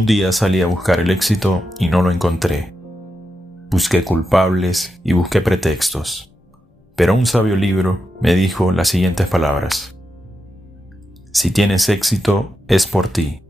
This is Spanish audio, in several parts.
Un día salí a buscar el éxito y no lo encontré. Busqué culpables y busqué pretextos. Pero un sabio libro me dijo las siguientes palabras. Si tienes éxito, es por ti.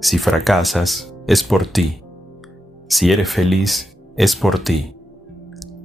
Si fracasas, es por ti. Si eres feliz, es por ti.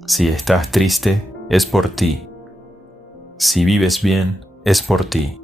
Si estás triste, es por ti. Si vives bien, es por ti.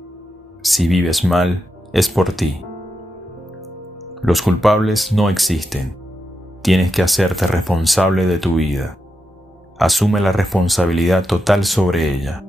Si vives mal, es por ti. Los culpables no existen. Tienes que hacerte responsable de tu vida. Asume la responsabilidad total sobre ella.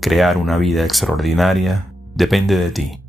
Crear una vida extraordinaria depende de ti.